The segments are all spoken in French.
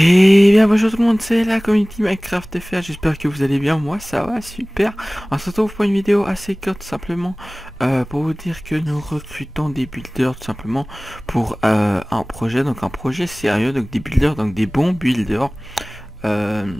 Et bien bonjour tout le monde, c'est la community Minecraft FR, j'espère que vous allez bien, moi ça va, super. On se retrouve pour une vidéo assez courte simplement, euh, pour vous dire que nous recrutons des builders tout simplement pour euh, un projet, donc un projet sérieux, donc des builders, donc des bons builders. Euh,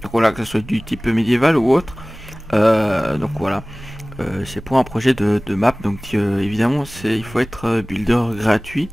donc voilà, que ce soit du type médiéval ou autre. donc voilà, c'est pour un projet de, de map, donc évidemment il faut être builder gratuit.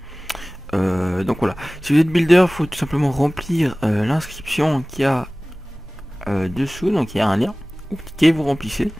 Euh, donc voilà, si vous êtes builder, il faut tout simplement remplir euh, l'inscription qui a euh, dessous, donc il y a un lien, vous cliquez, vous remplissez.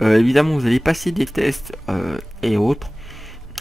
évidemment, vous allez passer des tests et autres.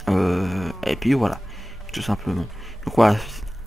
et puis voilà, tout simplement. Donc voilà,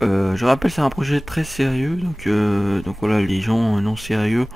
je rappelle, c'est un projet très sérieux, donc, donc voilà, les gens non sérieux,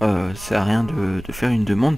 ça sert à rien de, de, faire une demande.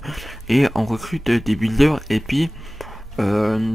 Et on recrute des builders, et puis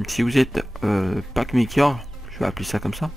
si vous êtes pack maker, appeler ça comme ça.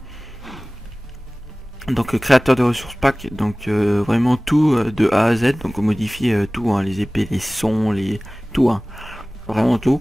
Donc euh, créateur de ressources pack, donc euh, vraiment tout euh, de A à Z, donc on modifie tout, hein, les épées, les sons, les tout, hein. vraiment tout.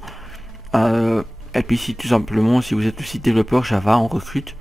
et puis si tout simplement, si vous êtes aussi développeur Java, on recrute,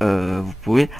vous pouvez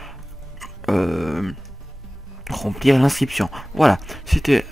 remplir l'inscription. Voilà, c'était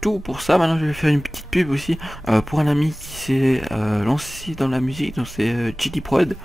tout pour ça. Maintenant je vais faire une petite pub aussi pour un ami qui s'est lancé dans la musique, donc c'est Chili Prod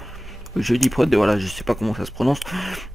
jeudi prod, voilà, je sais pas comment ça se prononce.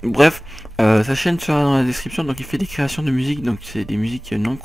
Bref, euh, sa chaîne sera dans la description, donc il fait des créations de musique, donc c'est des musiques non,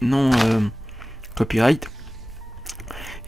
non euh, copyright.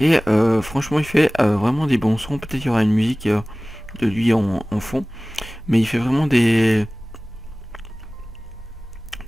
Et euh, franchement, il fait vraiment des bons sons. Peut-être il y aura une musique de lui en, fond, mais il fait vraiment des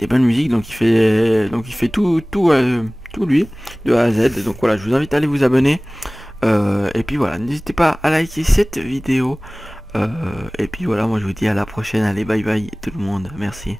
des bonnes musiques. Donc il fait donc il fait tout tout tout lui de A à Z. Donc voilà, je vous invite à aller vous abonner. et puis voilà, n'hésitez pas à liker cette vidéo. Euh, et puis voilà, moi je vous dis à la prochaine. Allez, bye bye tout le monde. Merci.